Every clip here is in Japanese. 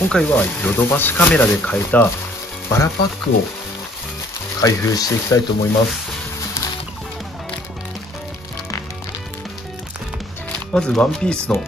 今回はヨドバシカメラで買えたバラパックを開封していきたいと思います。まずワンピースのこ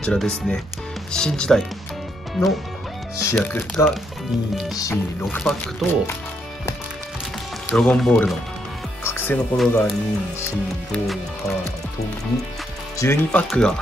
ちらですね。新時代の主役が246パックとドラゴンボールの覚醒の頃が245ハートに12パックが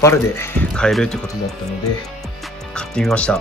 バルで買えるということだったので買ってみました。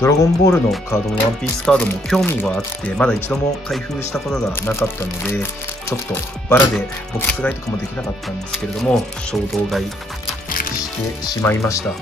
ドラゴンボールのカードもワンピースカードも興味はあってまだ一度も開封したことがなかったのでちょっとバラでボックス買いとかもできなかったんですけれども衝動買いしてしまいました。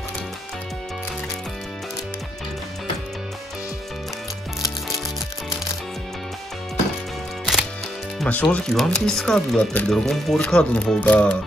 まあ正直ワンピースカードだったりドラゴンボールカードの方が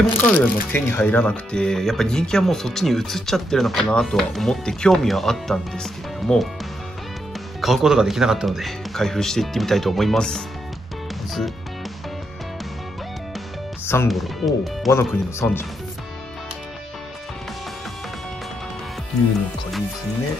ケモンカードよりも手に入らなくてやっぱ人気はもうそっちに移っちゃってるのかなとは思って興味はあったんですけれども買うことができなかったので開封していってみたいと思います。まずサンゴロ。お和の国のサンジ。竜の鍵爪。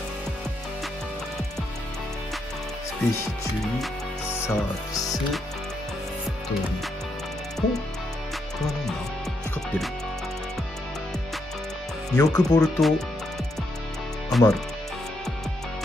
スペヒチュサーチス。トリおこれはなんだ？ってる。2億ボルト余る。こ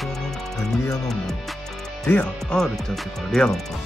れは何？レア？なんだろうレア ?R ってなってるからレアなのか。な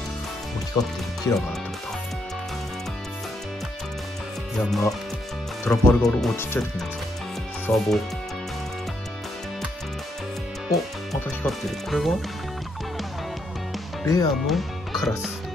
光ってるキラーがなってた山トラファルガールおちっちゃい時のやつサーボ。おまた光ってる。これは？レアのカラス。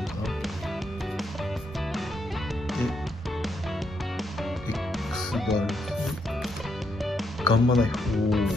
X ガルフガンマナイフおー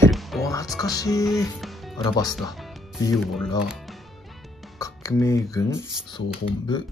ペルお懐かしいアラバスタビオラ革命軍総本部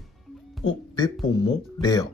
おベポもレア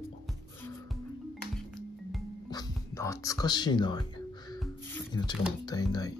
懐かしいな。命がもったいな。い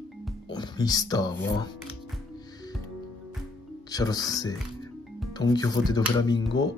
おミスターはシャロスセドン・キホーテ・ド・フラミンゴ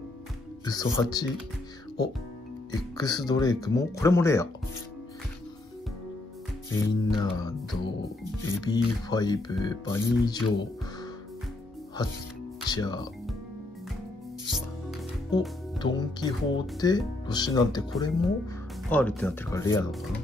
ウソハチ。お X ドレイクもこれもレア。メイナードベビーファイブバニージョーハッチャー。おドン・キホーテロシなんてこれも R ってなってるからレアなのかな。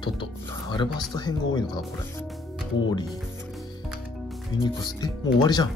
トトアルバスト編が多いのかなこれ。ホーリー。ユニコスえもう終わりじゃん。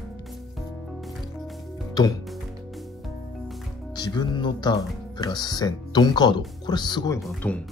ドン。自分のターンプラス線ドンカード。これすごいのかなドン。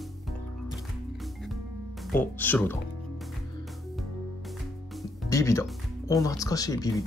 お白だ。ビビだ。お懐かしいビビ。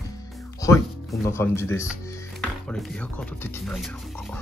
はいこんな感じです。あれレアカード出てないやろうか。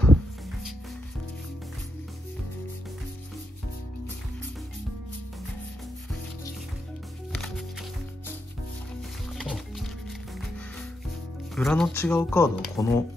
裏の違うカードはこの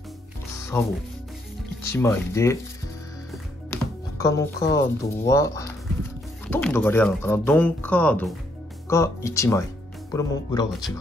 サボ。1枚で他のカードはほとんどがレアなのかな？ドンカードが1枚。これも裏が違う。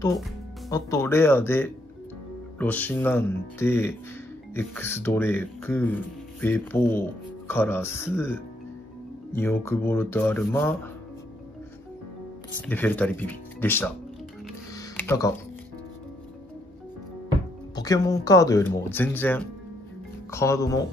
とあとレアでロシナンテ X ドレークベポーカラス2億ボルトアルマでフェルタリビビでした。なんかポケモンカードよりも全然カードの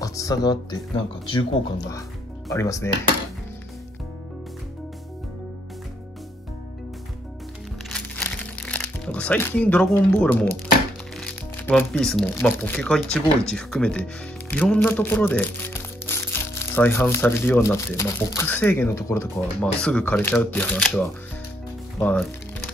厚さがあってなんか重厚感がありますね。なんか最近ドラゴンボールもワンピースも、まあ、ポケカ151含めていろんなところで再販されるようになって、まあ、ボックス制限のところとかは、まあ、すぐ枯れちゃうっていう話は、まあ、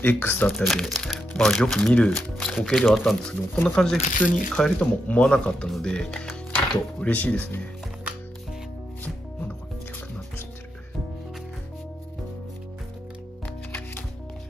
X だったりで、まあ、よく見る光景ではあったんですけどこんな感じで普通に買えるとも思わなかったのでちょっと嬉しいですね。なんだこれ逆になっちゃって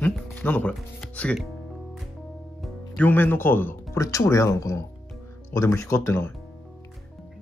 る。ん？なんだこれ？すげえ。両面のカードだ。これ超レアなのかな？あでも光ってない。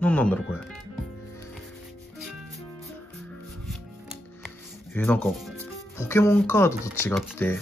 何なんだろうこれ。えー、なんかポケモンカードと違って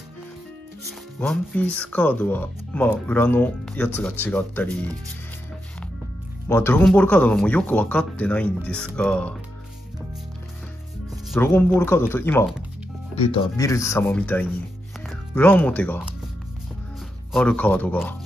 ワンピースカードはまあ裏のやつが違ったりまあドラゴンボールカードのもよく分かってないんですがドラゴンボールカードと今出たビルズ様みたいに裏表があるカードが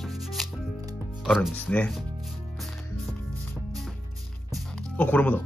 あるんですね。あこれもだ。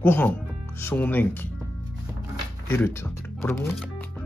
ご飯少年期。L ってなってる。これも？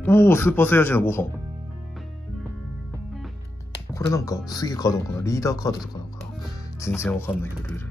おおスーパーサイヤ人のご飯。これなんかすげえカードなのかな？リーダーカードとかなのかな？全然わかんないけどルール。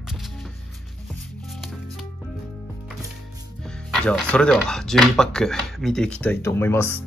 じゃあそれでは12パック見ていきたいと思います。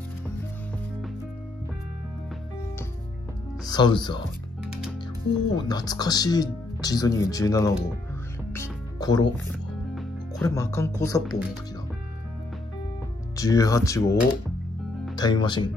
サウザー。おお懐かしい地図人17号。ピッコロ。これ魔漢交殺法の時だ。18号タイムマシン。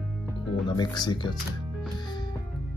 おナメックス行くやつ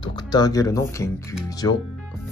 ドクターゲルの研究所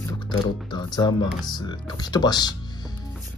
ドクターロッターザマース時飛ばし。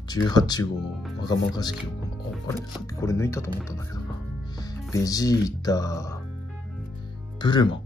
18号まがまがしきああれ？さっきこれ抜いたと思ったんだけどな。ベジータブルマ。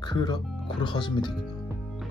クーラこれ初めて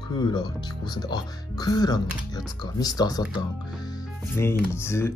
クーラー気候センターあクーラーのやつか。ミスターサタン。メイズ。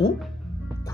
お？こ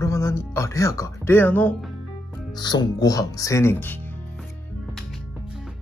れは何？あレアか。レアの孫悟飯青年期。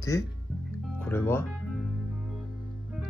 でこれは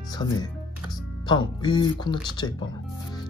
サネパン。えー、こんなちっちゃいパン。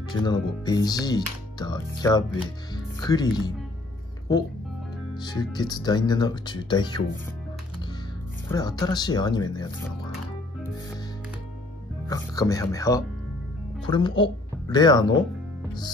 17号。ベジータキャベクリリンを集結第7宇宙代表。これ新しいアニメのやつなのかな？ラッカメハメハ。これもおレアの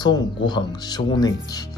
孫悟飯少年期。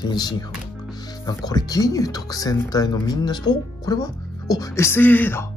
天津飯。なんかこれ義乳特選隊のみんなおこれは？お SA だ。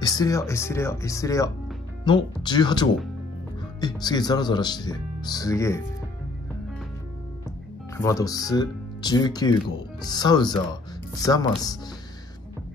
S レア S レア S レアの18号。えすげえザラザラしてて。すげえ。マドス19号。サウザーザマス。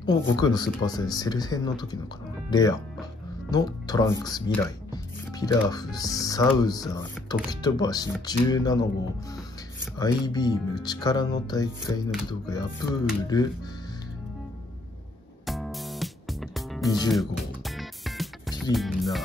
を悟空のスーパーサイズセルヘンの時のかな。レアのトランクス未来ピラフサウザー時飛ばし17号。アイビーム力の大会の武道家ヤプール。20号ピリンナ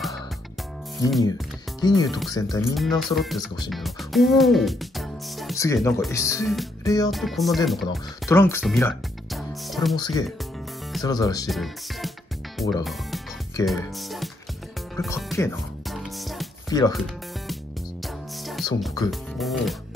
ギニュー。ギニュー特選隊みんな揃ってやつが欲しいんだな。おおすげえ。なんか S レアとこんな出んのかな。トランクスと未来これもすげえ。ザラザラしてる。オーラが。かっけえこれかっけえな。ピラフ。孫悟空おお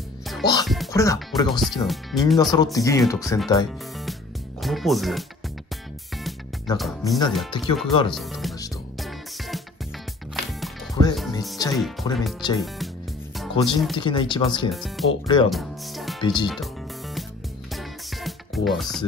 あこれだ。俺が好きなの。みんな揃ってギニュー特選隊。このポーズ。なんかみんなでやった記憶があるぞ友達と。これめっちゃいい。これめっちゃいい。個人的な一番好きなやつ。おレアの。ベジータ。ゴアス。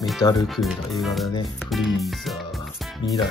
メタルクーラー。映画だね。フリーザー。未来。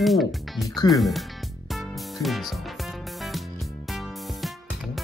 おおリクーム。リクームさん。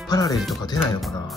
パラレルとか出ないのかな？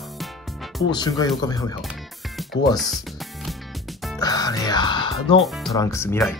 おお瞬間4日目ほやゴアス。あレアのトランクス未来。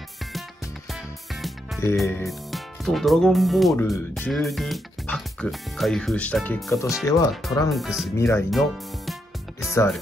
えー、っとドラゴンボール12パック開封した結果としてはトランクス未来の SR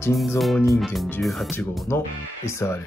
人造人間18号の SR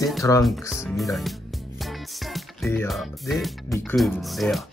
でトランクス未来。レアでリクームのレア。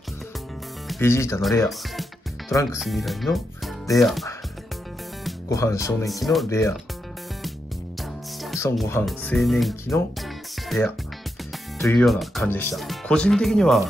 ベジータのレア。トランクス未来のレア。ご飯少年期のレア。孫悟飯青年期のレア。というような感じでした。個人的には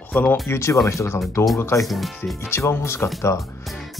他の YouTuber の人とかの動画開封見てて一番欲しかった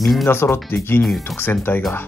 みんな揃ってギニュー特選隊が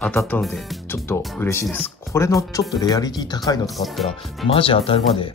当たったのでちょっと嬉しいです。これのちょっとレアリティ高いのとかあったらマジ当たるまで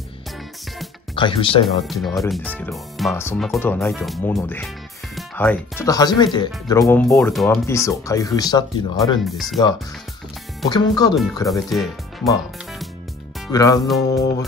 開封したいなっていうのはあるんですけどまあそんなことはないと思うのではいちょっと初めてドラゴンボールとワンピースを開封したっていうのはあるんですがポケモンカードに比べてまあ裏の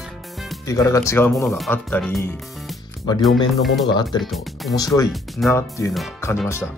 絵柄が違うものがあったり、まあ、両面のものがあったりと面白いなっていうのは感じました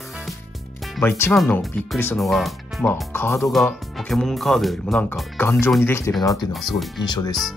まあ、一番のびっくりしたのは、まあ、カードがポケモンカードよりもなんか頑丈にできてるなっていうのはすごい印象です。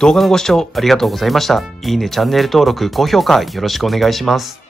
動画のご視聴ありがとうございました。いいね、チャンネル登録、高評価よろしくお願いします。